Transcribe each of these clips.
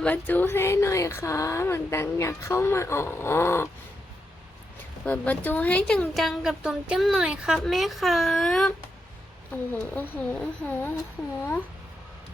ดประตูให้หน่อยค่ะหมันตังอยากเข้ามาอ๋อเปิดประตูให้จังๆกับตุ่มเจ้มหน่อยครับแม่ครับโอ้โหโอ้โหโอ้โหโอ้โห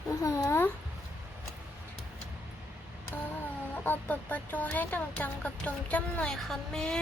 โอ้โหอ๋อเอาเปิดประตูให้จังๆกับตุ่มเจ้มหน่อยครับแม่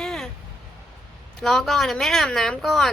รอก่อนนะแม่อาบน้ำก่อน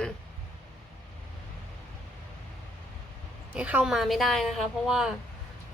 ให้เข้ามาไม่ได้นะคะ เพราะว่า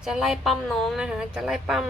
จะไล่ปั้มน้องนะคะ จะไล่ปั้ม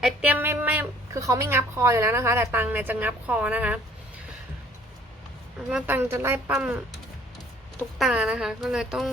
ไอเตี้ยมไม่ไม่ คือเขาไม่งับคออยู่แล้วนะคะ แต่ตังเนี่ยจะงับคอนะคะแล้วตังจะไล่ปั้มตุกตานะคะ ก็เลยต้อง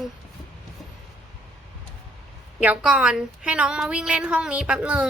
เดี๋ยวก่อนให้น้องมาวิ่งเล่นห้องนี้แป๊บหนึ่ง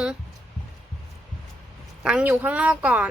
ตังอยู่ข้างนอกก่อน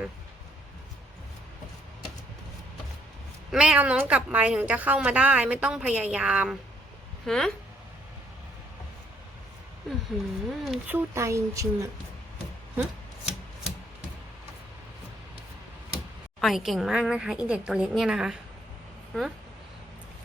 แม่เอาน้องกลับไปถึงจะเข้ามาได้ ไม่ต้องพยายามฮะอือ หือสู้ตายจริงๆอะอ่อยเก่งมากนะคะอีเด็กตัวเล็กเนี่ยนะคะ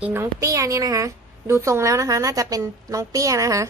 อีน้องเตี้ยเนี่ยนะคะ ดูทรงแล้วนะคะ น่าจะเป็นน้องเตี้ยนะคะ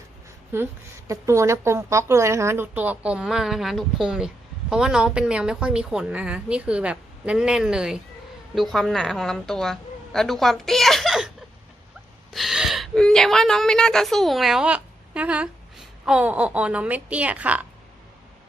หึแต่ตัวเนี่ยกลมป๊อกเลยนะคะ ดูตัวกลมมากนะคะ ดูพุงดิเพราะว่าน้องเป็นแมวไม่ค่อยมีขนนะคะ นี่คือแบบแน่นๆเลย ดูความหนาของลำตัว แล้วดูความเตี้ยยายว่าน้องไม่น่าจะสูงแล้วอะนะคะ อ๋ออ๋ออ๋อน้องไม่เตี้ยค่ะ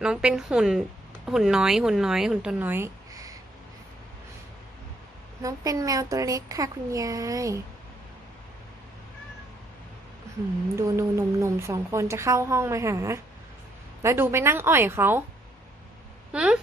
น้องเป็นหุ่น หุ่นน้อย หุ่นน้อย หุ่นตัวน้อย น้องเป็นแมวตัวเล็กค่ะ คุณยายดูหนูหนุ่มหนุ่มสองคนจะเข้าห้องมาหา แล้วดูไปนั่งอ่อยเขาหืม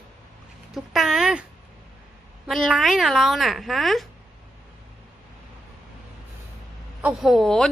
ทุกตา มันร้ายนะเราน่ะ ฮะ โอ้โห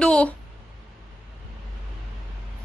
ดู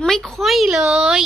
ไม่ค่อยเลย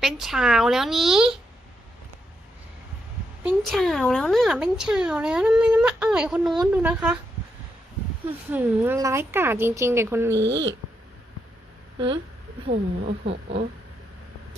เป็นเช้าแล้วนี้ เป็นเช้าแล้วนะเป็นเช้าแล้วทำไมมาอ่อยคนนู้นดูนะคะหืมร้ายกาจจริง ๆ เด็กคนนี้หืมโหโอ้โห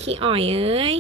ขี้อ่อยเอ้ย